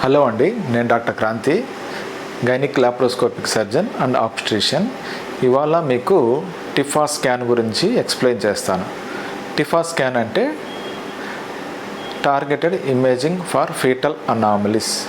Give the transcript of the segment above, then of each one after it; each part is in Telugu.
హలో అండి నేను doctor Kranti gynaec laparoscopic surgeon and obstetrician. ఇవాళ మీకు టిఫా స్కాన్ గురించి ఎక్స్ప్లెయిన్ చేస్తాను. టిఫా స్కాన్ అంటే targeted imaging for fetal anomalies.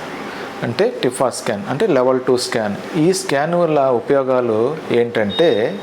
అంటే టిఫా స్కాన్ అంటే లెవెల్ టూ స్కాన్. ఈ స్కాన్ వల్ల ఉపయోగాలు ఏంటంటే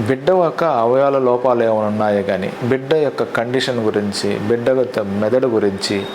బిడ్డ యొక్క అవయవాల లోపాలు ఏమైనా ఉన్నాయో కానీ బిడ్డ యొక్క కండిషన్ గురించి బిడ్డ యొక్క మెదడు గురించి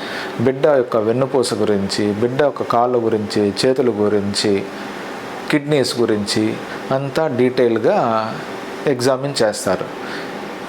బిడ్డ యొక్క వెన్నుపూస గురించి బిడ్డ యొక్క కాళ్ళ గురించి చేతుల గురించి కిడ్నీస్ గురించి అంతా డీటెయిల్గా ఎగ్జామిన్ చేస్తారు.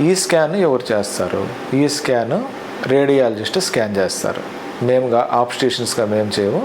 ఈ స్కాన్ ఎవరు చేస్తారు? ఈ స్కాన్ రేడియాలజిస్ట్ స్కాన్ చేస్తారు. మేముగా ఆప్స్టేషన్స్గా మేము చేయము.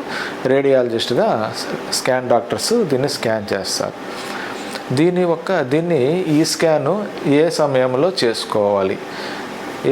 రేడియాలజిస్ట్గా స్కాన్ డాక్టర్స్ దీన్ని స్కాన్ చేస్తారు. దీని యొక్క దీన్ని ఈ స్కాను ఏ సమయంలో చేసుకోవాలి?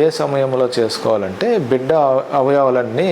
ఏ సమయంలో చేసుకోవాలంటే బిడ్డ అవయవాలన్నీ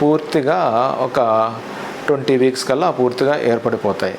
పూర్తిగా ఒక ట్వంటీ వీక్స్ కల్లా పూర్తిగా ఏర్పడిపోతాయి.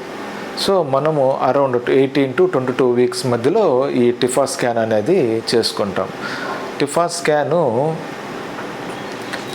సో మనము around eighteen to twenty two weeks మధ్యలో ఈ టిఫా స్కాన్ అనేది చేసుకుంటాం. టిఫా స్కాను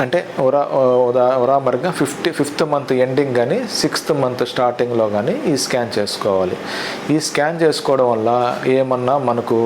అంటే ఉరా ఉదా మరిగా ఫిఫ్టీ ఫిఫ్త్ మంత్ ఎండింగ్ కానీ సిక్స్త్ మంత్ స్టార్టింగ్లో కానీ ఈ స్కాన్ చేసుకోవాలి. ఈ స్కాన్ చేసుకోవడం వల్ల ఏమన్నా మనకు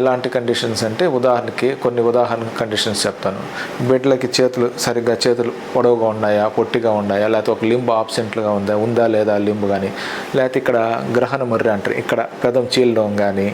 ఎలాంటి కండిషన్స్ అంటే ఉదాహరణకి కొన్ని ఉదాహరణ కండిషన్స్ చెప్తాను. బిడ్డలకి చేతులు సరిగ్గా చేతులు పొడవుగా ఉన్నాయా పొట్టిగా ఉన్నాయా లేకపోతే ఒక లింబ్ ఆబ్సెంట్గా ఉందా ఉందా లేదా లింబ్ కానీ లేకపోతే ఇక్కడ గ్రహణ మర్రి అంటారు ఇక్కడ పెదం చీలడం కానీ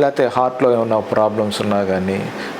లేకపోతే హార్ట్లో ఏమైనా ప్రాబ్లమ్స్ ఉన్నా కానీ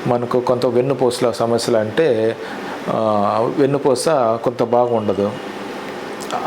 మనకు కొంత వెన్నుపూసల సమస్యలు అంటే వెన్నుపూస కొంత బాగుండదు.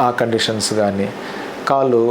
ఆ కండిషన్స్ కానీ కాళ్ళు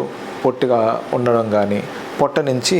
పొట్టిగా ఉండడం కానీ పొట్ట నుంచి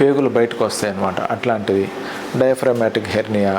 పేగులు బయటకు వస్తాయి అన్నమాట అట్లాంటివి డయాఫ్రమాటిక్ హెర్నియా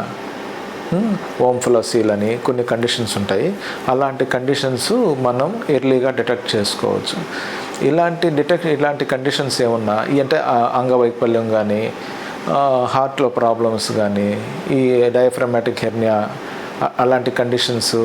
ఓంఫులసీల్ అని కొన్ని కండిషన్స్ ఉంటాయి. అలాంటి కండిషన్స్ మనం ఎర్లీగా డిటెక్ట్ చేసుకోవచ్చు. ఇలాంటి డిటెక్ట్ ఇలాంటి కండిషన్స్ ఏమన్నా అంటే అంగవైకల్యం కానీ హార్ట్లో ప్రాబ్లమ్స్ కానీ ఈ డయాఫ్రమాటిక్ హెర్నియా అలాంటి కండిషన్స్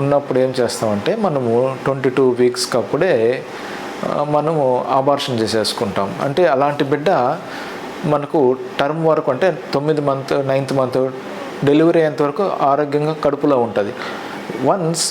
ఉన్నప్పుడు ఏం చేస్తామంటే మనము ట్వంటీ టూ వీక్స్కి అప్పుడే మనము ఆబార్షన్ చేసేసుకుంటాం. అంటే అలాంటి బిడ్డ మనకు టర్మ్ వరకు అంటే తొమ్మిది మంత్ నైన్త్ మంత్ డెలివరీ అయ్యేంత వరకు ఆరోగ్యంగా కడుపులో ఉంటుంది. వన్స్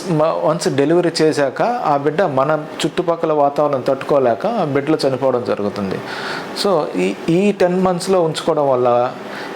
వన్స్ డెలివరీ చేశాక ఆ బిడ్డ మన చుట్టుపక్కల వాతావరణం తట్టుకోలేక ఆ బిడ్డలు చనిపోవడం జరుగుతుంది. సో ఈ ఈ టెన్ మంత్స్లో ఉంచుకోవడం వల్ల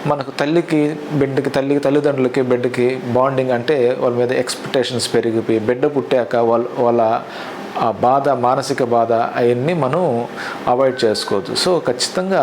మనకు తల్లికి బిడ్డకి తల్లికి తల్లిదండ్రులకి బిడ్డకి బాండింగ్ అంటే వాళ్ళ మీద ఎక్స్పెక్టేషన్స్ పెరిగిపోయి బిడ్డ పుట్టాక వాళ్ళ వాళ్ళ ఆ బాధ మానసిక బాధ అవన్నీ మనం అవాయిడ్ చేసుకోవచ్చు. సో ఖచ్చితంగా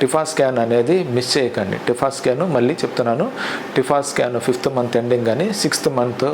టిఫా స్కాన్ అనేది మిస్ చేయకండి. టిఫా స్కాన్ మళ్ళీ చెప్తున్నాను. TIFFA scan fifth month ending కానీ సిక్స్త్ మంత్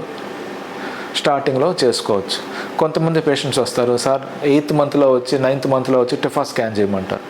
స్టార్టింగ్లో చేసుకోవచ్చు. కొంతమంది పేషెంట్స్ వస్తారు సార్ ఎయిత్ మంత్లో వచ్చి నైన్త్ మంత్లో వచ్చి టిఫా స్కాన్ చేయమంటారు.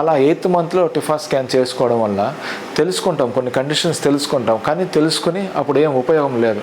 అలా ఎయిత్ మంత్లో టిఫా స్కాన్ చేసుకోవడం వల్ల తెలుసుకుంటాం కొన్ని కండిషన్స్ తెలుసుకుంటాం కానీ తెలుసుకుని అప్పుడు ఏం ఉపయోగం లేదు.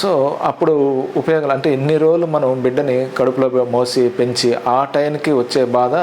సో అప్పుడు ఉపయోగాలు అంటే ఎన్ని రోజులు మనం బిడ్డని కడుపులో మోసి పెంచి ఆ టైంకి వచ్చే బాధ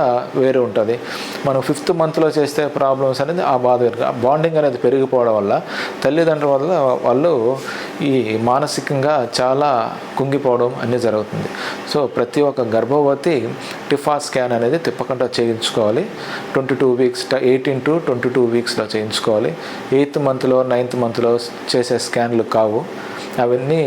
వేరే ఉంటుంది. మనం ఫిఫ్త్ మంత్లో చేస్తే ప్రాబ్లమ్స్ అనేది ఆ బాధ వేరు. ఆ బాండింగ్ అనేది పెరిగిపోవడం వల్ల తల్లిదండ్రుల వల్ల వాళ్ళు ఈ మానసికంగా చాలా కుంగిపోవడం అన్నీ జరుగుతుంది. సో ప్రతి ఒక్క గర్భవతి టిఫా స్కాన్ అనేది తిప్పకుండా చేయించుకోవాలి. Twenty two weeks eighteen to twenty two వీక్స్లో చేయించుకోవాలి. ఎయిత్ మంత్లో నైన్త్ మంత్లో చేసే స్కాన్లు కావు. అవన్నీ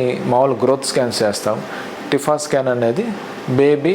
మామూలు గ్రోత్ స్కాన్స్ చేస్తాం. టిఫా స్కాన్ అనేది బేబీ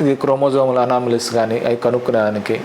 ఇది క్రోమోజోముల అనామలిస్ కానీ అవి కనుక్కునేదానికి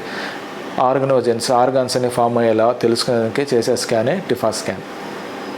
ఆర్గనోజెన్స్ ఆర్గాన్స్ అని ఫామ్ అయ్యేలా తెలుసుకునేదానికి చేసే స్కానే టిఫా స్కాన్.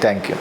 Thank you.